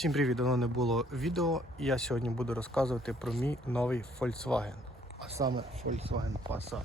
Всім привіт! Давно не було відео. і Я сьогодні буду розказувати про мій новий Volkswagen, а саме Volkswagen Passat.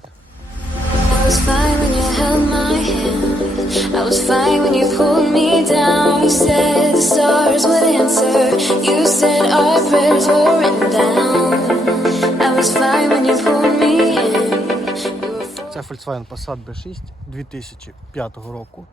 Це Volkswagen Passat B6 2005 року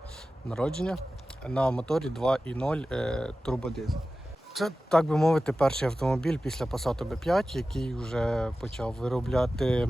народження на моторі 2.0 е, турбодизель. Це, так би мовити, перший автомобіль після Passat B5, який вже почав виробляти,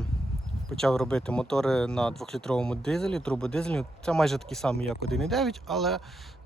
почав робити мотори на 2-літровому дизелі, турбодизелі. Це майже такий самий, як 1.9, але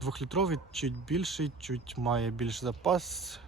2-літровий чуть більший, чуть має більш запас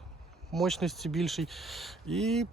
мощності більший і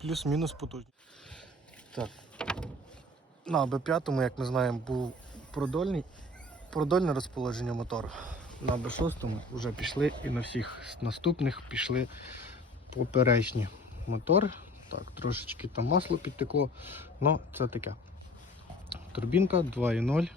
плюс-мінус потужний. Так, на Б5, як ми знаємо, був продольний, продольне розположення мотору. На Б6 вже пішли і на всіх наступних пішли поперечні мотори. Так, трошечки там масло підтекло, але це таке. Турбінка 2.0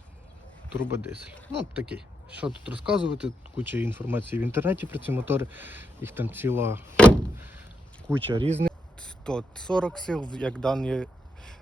турбодизель. Ну, такий. Що тут розказувати? Куча інформації в інтернеті про ці мотори. Їх там ціла куча різних. 140 сил, як даний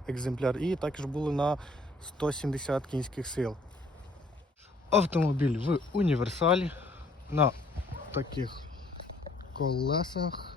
екземпляр, і також було на 170 кінських сил. Автомобіль в універсалі на таких колесах,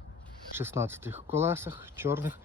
16 колесах, чорних.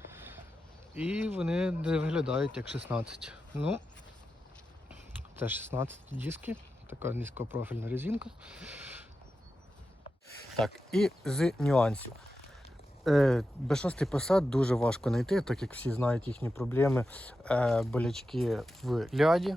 І вони не виглядають як 16. Ну, це 16 диски, така низькопрофільна резинка. Так, і з нюансів. Е, B6 Passat дуже важко знайти, так як всі знають їхні проблеми, е, болячки в ляді.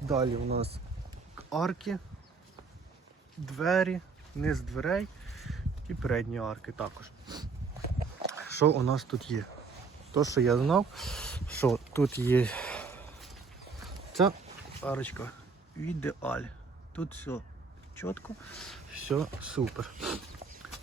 Далі у нас арки, двері, низ дверей і передні арки також. Що у нас тут є? То, що я знав, що тут є ця арочка в ідеалі. Тут все чітко, все супер.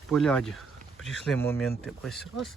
По ляді прийшли моменти ось раз.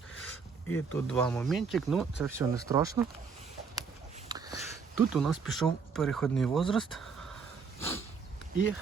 І тут два моментик, ну це все не страшно. Тут у нас пішов переходний возраст. І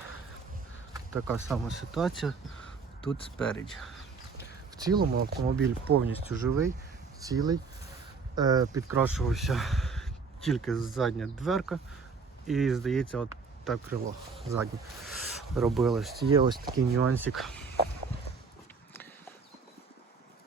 така сама ситуація тут спереді. В цілому автомобіль повністю живий, цілий. Е, підкрашувався тільки задня дверка і, здається, от так крило заднє робилось. Є ось такий нюансик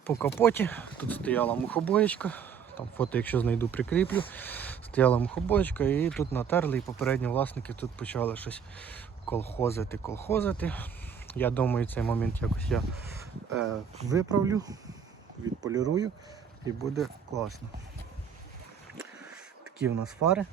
по капоті. Тут стояла мухобоєчка. Там фото, якщо знайду, прикріплю. Стояла мухобоєчка і тут натерли, і попередні власники тут почали щось колхозити, колхозити. Я думаю, цей момент якось я е, виправлю, відполірую і буде класно. Такі в нас фари,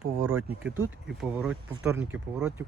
поворотники тут і поворот, повторники поворотів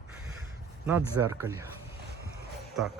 на дзеркалі. Так,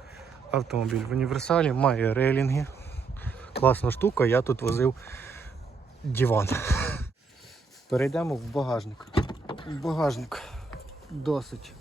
автомобіль в універсалі має рейлінги. Класна штука, я тут возив диван. Перейдемо в багажник. Багажник досить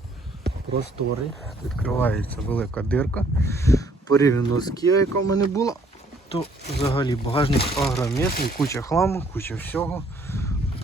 просторий. Відкривається велика дирка. Порівняно з Kia, яка в мене була, то взагалі багажник агромісний, куча хламу, куча всього,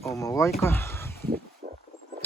омивайка,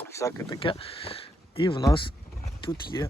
всяке таке. І в нас тут є.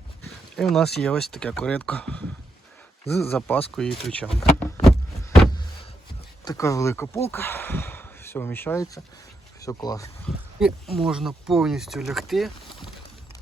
І в нас є ось така коритка з запаскою і ключами. Така велика полка, все вміщається, все класно. І можна повністю лягти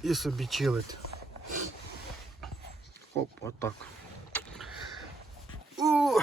і собі чилити. Оп, отак. У!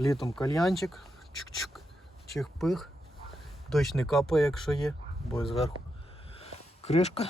Літом кальянчик, чик-чик, чих-пих. Дощ не капає, якщо є, бо зверху кришка.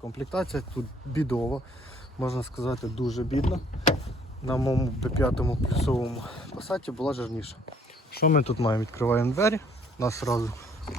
Комплектація тут бідова, можна сказати, дуже бідна. На моєму B5 плюсовому пасаті була жирніша. Що ми тут маємо? Відкриваємо двері, нас одразу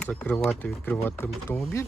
закривати, відкривати автомобіль.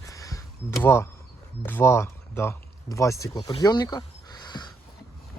Два, два, да, два стеклоподйомника,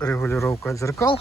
регулювання дзеркал,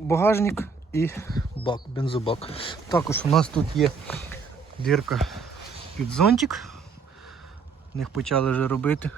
багажник і бак, бензобак. Також у нас тут є дірка під зонтик. В них почали вже робити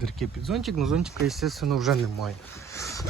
дірки під зонтик, але зонтика, звісно, вже немає.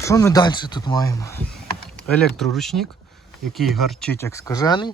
Що ми далі тут маємо? Електроручник, який гарчить як скажений.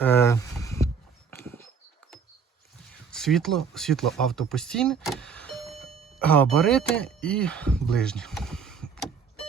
Е, світло, світло автопостійне. габарити і ближні.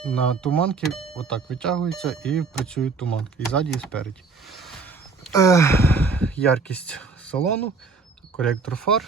На туманки отак витягуються і працюють туманки. І ззаді, і спереді. Е, яркість салону, коректор фар,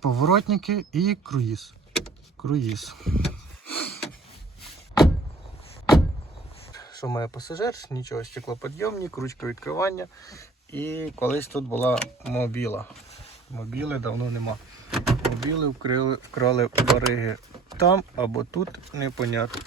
поворотники і круїз. Круїз. Що має пасажир? Нічого, стеклоподйомник, ручка відкривання. І колись тут була мобіла. Мобіли давно нема. Мобіли вкрили, вкрали бариги там або тут, непонятно.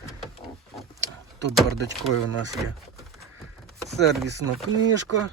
Тут бардачкою у нас є сервісна книжка.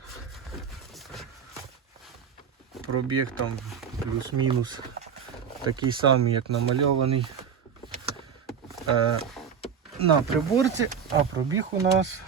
Пробіг там плюс-мінус такий самий, як намальований е, на приборці, а пробіг у нас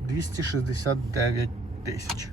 269 тисяч.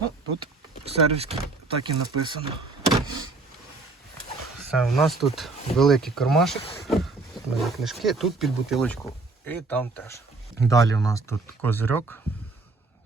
Ну, тут сервіски так і написано. Все, у нас тут великий кармашик, мене книжки, тут під бутилочку і там теж. Далі у нас тут козирьок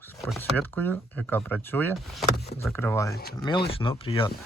з підсвіткою, яка працює, закривається. Мелоч, але приємно.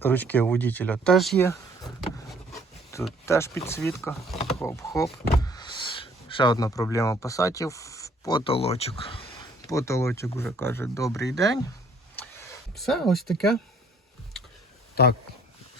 Ручки водителя теж є. Тут теж підсвітка. Хоп-хоп. Ще одна проблема пасатів потолочок. Потолочок вже каже добрий день. Все, ось таке. Так,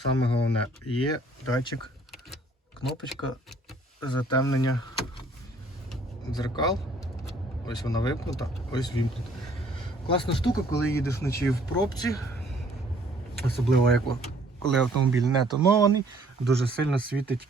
саме головне, є датчик, кнопочка затемнення дзеркал. Ось вона вимкнута, ось вімкнута. Класна штука, коли їдеш вночі в пробці, особливо коли автомобіль не тонований, дуже сильно світить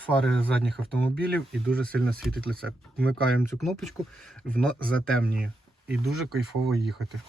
фари задніх автомобілів і дуже сильно світить лице. Вмикаємо цю кнопочку, воно затемнює. І дуже кайфово їхати.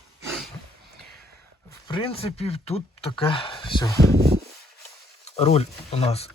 В принципі, тут таке все. Руль у нас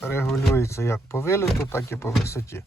регулюється як по виліту, так і по висоті.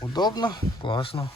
Удобно, класно.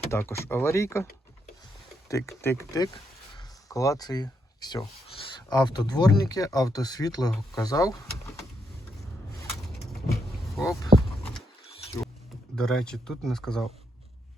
Також аварійка. Тик-тик-тик. Клацає. Все. Автодворники, автосвітло казав. Хоп. Все. До речі, тут не сказав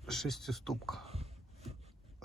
шестиступка.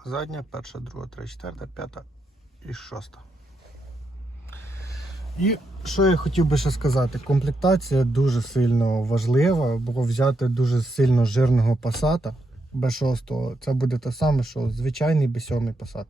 Задня, перша, друга, третя, четверта, п'ята і шоста. І що я хотів би ще сказати, комплектація дуже сильно важлива, бо взяти дуже сильно жирного пасата B6, це буде те саме, що звичайний B7 пасат.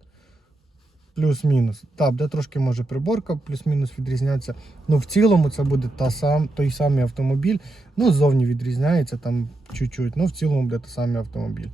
Плюс-мінус. Так, де трошки може приборка, плюс-мінус відрізняться. Ну, в цілому це буде та сам, той самий автомобіль. Ну, ззовні відрізняється там чуть-чуть, ну в цілому буде той самий автомобіль.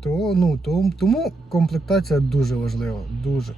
То, ну, то, тому комплектація дуже важлива. Дуже.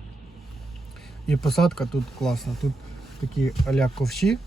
І посадка тут класна. Тут такі аля ковші,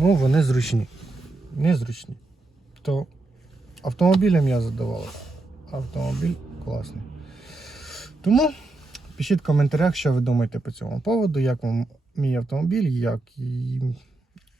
ну вони зручні. Незручні. То автомобілем я задоволений. Автомобіль класний. Тому пишіть в коментарях, що ви думаєте по цьому поводу, як вам мій автомобіль, як,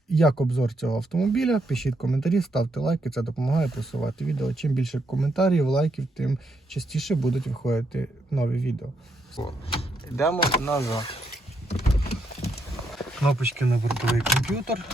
як обзор цього автомобіля. Пишіть коментарі, ставте лайки, це допомагає просувати відео. Чим більше коментарів, лайків, тим частіше будуть виходити нові відео. Йдемо назад. Кнопочки на бортовий комп'ютер.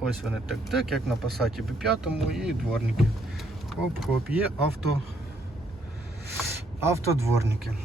Ось вони так-так, як на Passat B5 і дворники. Хоп-хоп, є авто. Автодворники.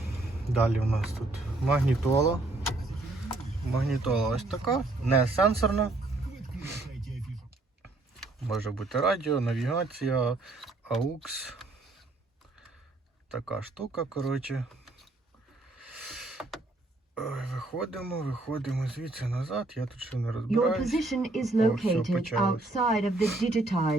Далі у нас тут магнітола. Магнітола ось така, не сенсорна. Може бути радіо, навігація, AUX. Така штука, коротше. Виходимо, виходимо звідси назад. Я тут ще не розбираюсь.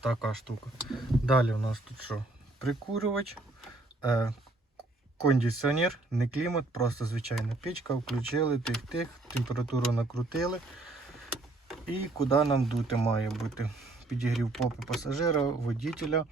Така штука. Далі у нас тут що? Прикурювач, е, кондиціонер, не клімат, просто звичайна пічка. Включили, тих-тих, температуру накрутили. І куди нам дути має бути? Підігрів попи пасажира, водителя,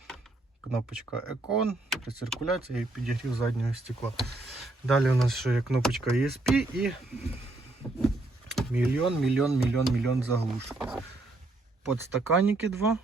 кнопочка Econ, рециркуляція і підігрів заднього стекла. Далі у нас ще є кнопочка ESP і мільйон, мільйон, мільйон, мільйон заглушок. Подстаканники два.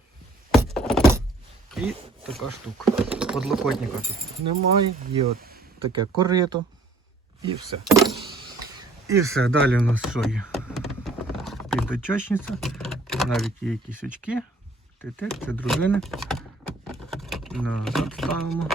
І така штука. Подлокотника тут немає, є от таке корито і все. І все. Далі у нас що є? Підочочниця, навіть є якісь очки. Ти-ти, це дружини. Назад ставимо.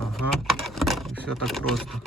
Ага. І Все так просто.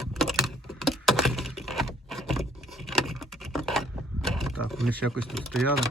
Так, вони ж якось тут стояли.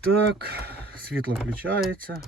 Так, світло включається.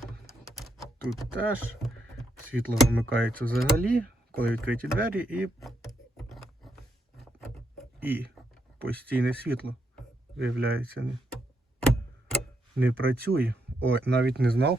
Тут теж. Світло вимикається взагалі, коли відкриті двері і. І постійне світло, виявляється, не, не працює. Ой, навіть не знав,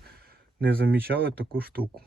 не замічав таку штуку.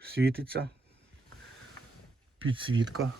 Світиться. Підсвітка.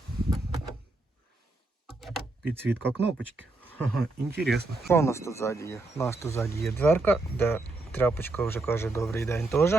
Підсвітка кнопочки. Інтересно. Що у нас тут ззаді є? У нас тут ззаді є дверка, де тряпочка вже каже добрий день теж.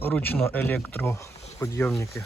Ручно електроподйомники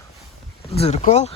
дзеркал,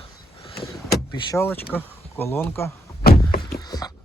піщалочка, колонка.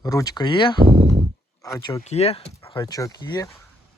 Ручка є, гачок є, гачок є.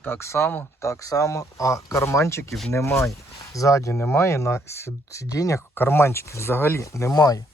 Так само, так само, а карманчиків немає. Ззаді немає, на сидіннях карманчиків взагалі немає.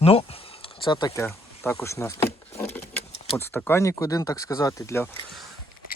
Ну, це таке. Також у нас тут подстаканник один, так сказати, для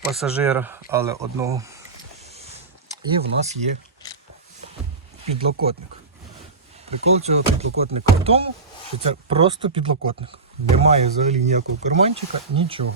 пасажира, але одного. І в нас є підлокотник. Прикол цього підлокотника в тому, що це просто підлокотник. Немає взагалі ніякого карманчика, нічого.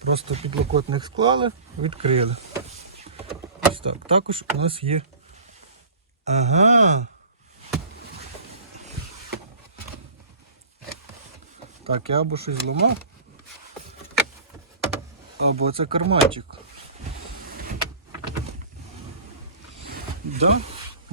Просто підлокотник склали, відкрили. Ось так. Також у нас є. Ага. Так, я або щось зламав. Або це карманчик. Да.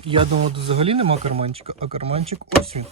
Я думав, взагалі нема карманчика, а карманчик ось він.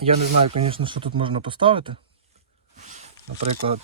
Я не знаю, звісно, що тут можна поставити. Наприклад,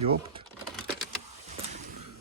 йопт.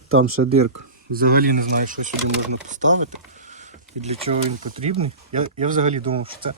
Там ще дирка. Взагалі не знаю, що сюди можна поставити і для чого він потрібний. Я, я взагалі думав, що це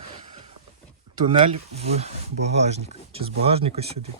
тунель в багажник. Чи з багажника сюди.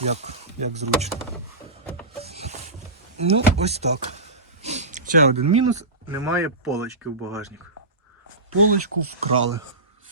Як, як зручно. Ну, ось так. Ще один мінус. Немає полочки в багажнику. Полочку вкрали.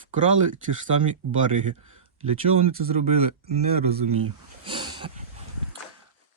Вкрали ті ж самі бариги. Для чого вони це зробили, не розумію.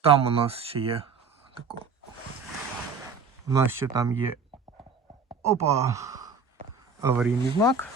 Там у нас ще є тако. У нас ще там є опа. Аварійний знак.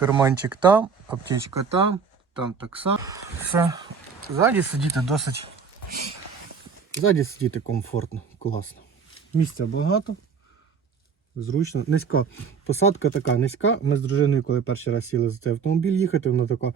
Карманчик там, аптечка там, там так само. Все. Ззаді сидіти досить. Ззаді сидіти комфортно, класно. Місця багато. Зручно, низька. Посадка така низька. Ми з дружиною, коли перший раз сіли за цей автомобіль їхати, вона така,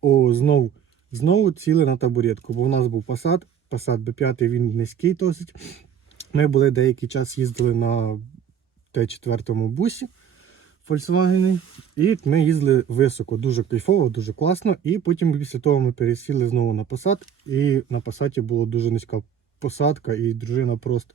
о, знову, знову сіли на табуретку, бо у нас був Passat, Passat B5, він низький досить. Ми були деякий час їздили на Т4 бусі Volkswagen, і ми їздили високо, дуже кайфово, дуже класно. І потім після того ми пересіли знову на Passat, і на Passat була дуже низька посадка, і дружина просто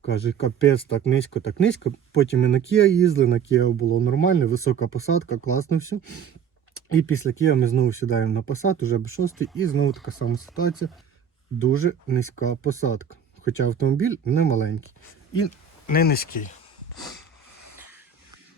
каже, капець, так низько, так низько. Потім ми на Kia їздили, на Kia було нормально, висока посадка, класно все. І після Kia ми знову сідаємо на Passat, уже B6, і знову така сама ситуація. Дуже низька посадка. Хоча автомобіль не маленький і не низький.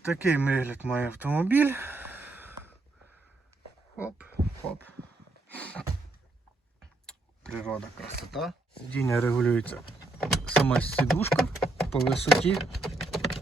Такий вигляд має автомобіль. Хоп, хоп. Природа, красота. Сидіння регулюється сама сідушка по висоті,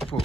по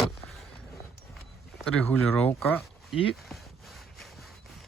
регулювання і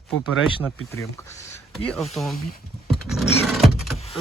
поперечна підтримка. І автомобіль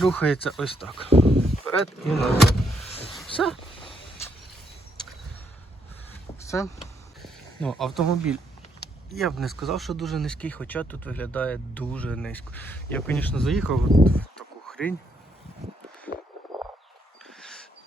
рухається ось так. Вперед і назад. Все. Все. Ну, автомобіль. Я б не сказав, що дуже низький, хоча тут виглядає дуже низько. Я, звісно, заїхав от в таку хрень.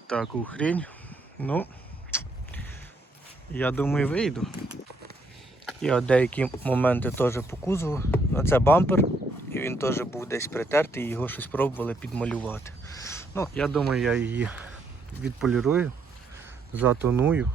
Таку хрень. Ну, я думаю, вийду. От деякі моменти теж по кузову. Оце бампер, і він теж був десь притертий, його щось пробували підмалювати. Ну, я думаю, я її відполірую, затоную.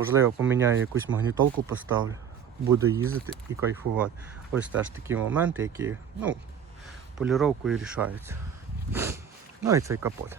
Можливо, поміняю якусь магнітолку поставлю, буду їздити і кайфувати. Ось теж такі моменти, які ну, поліровкою рішаються. Ну і цей капот.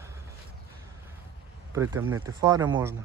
Притемнити фари можна.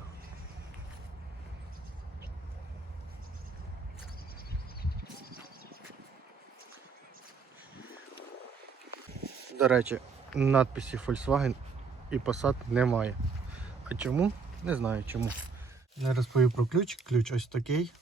До речі, надписі Volkswagen і Passat немає. А чому? Не знаю чому. Я розповів про ключ. Ключ ось такий.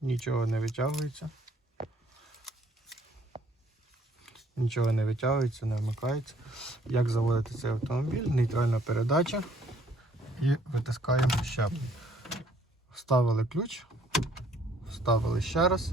Нічого не витягується. Нічого не витягується, не вмикається. Як заводити цей автомобіль? Нейтральна передача. І витискаємо щеплення. Вставили ключ, вставили ще раз.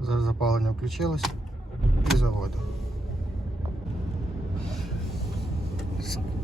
Зараз запалення включилось і заводимо.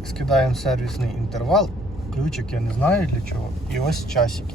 Скидаємо сервісний інтервал. Ключик я не знаю для чого. І ось часики.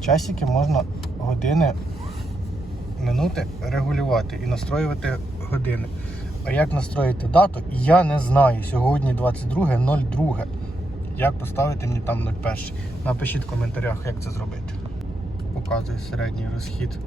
Часики можна години, минути регулювати і настроювати години. А як настроїти дату, я не знаю. Сьогодні 22.02. Як поставити мені там 01. Напишіть в коментарях, як це зробити. Показує середній розхід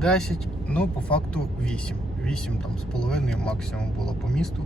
10, ну по факту 8. 8 там з половиною максимум було по місту.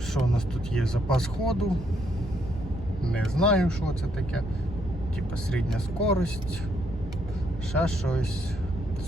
Що у нас тут є? Запас ходу. Не знаю, що це таке. Типа середня скорость. Ще щось.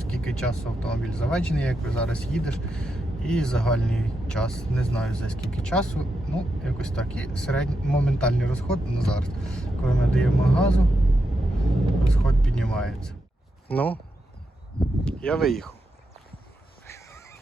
Скільки часу автомобіль заведений, як ви зараз їдеш. І загальний час. Не знаю за скільки часу. Ну, якось так. І середній моментальний розход на зараз. Коли ми даємо газу, розход піднімається. Ну, я виїхав.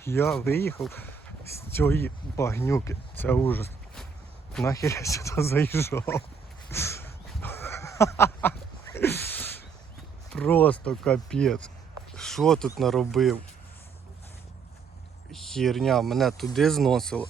Я виїхав з цієї багнюки. Це ужас. Нахер я сюди заїжджав. Просто капець. Що тут наробив? Херня, мене туди зносило,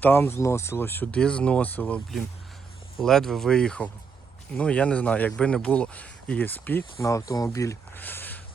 там зносило, сюди зносило, блін. Ледве виїхав. Ну, я не знаю, якби не було ESP на автомобілі,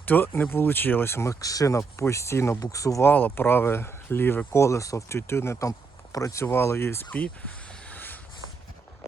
то не вийшло. Машина постійно буксувала, праве ліве колесо в тютюни там працювало ESP.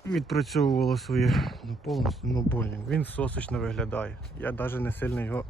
Відпрацьовувало своє ну, повністю, ну блін, він сосочно виглядає. Я навіть не сильно його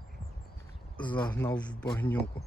загнав в багнюку.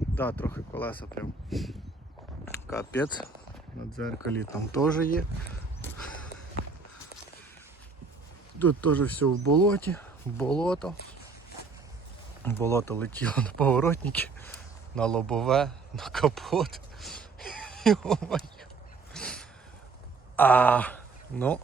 Да, трохи колеса прям. Капець. На дзеркалі там теж є. Тут теж все в болоті, болото. Болото летіло на поворотники, на лобове, на капот. А, ну,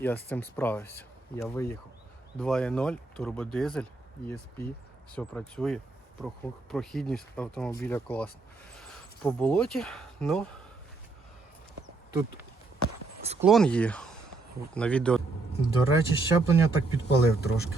я з цим справився. Я виїхав. 2.0, турбодизель, ESP, все працює. Прохідність автомобіля класна. По болоті, ну тут склон є на відео. До речі, щеплення так підпалив трошки.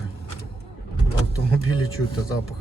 В автомобілі чути запах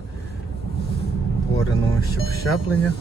вареного щеп- щеплення.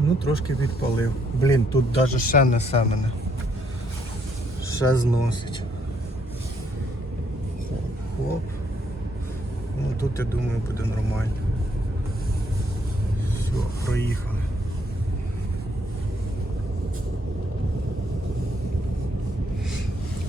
Ну, трошки підпалив. Блін, тут навіть ще несе мене. Ще зносить. Хоп. Ну тут я думаю буде нормально. Все, проїхали.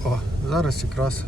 О, зараз якраз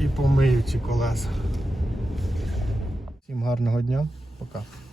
і помию ці колеса. Всім гарного дня, пока.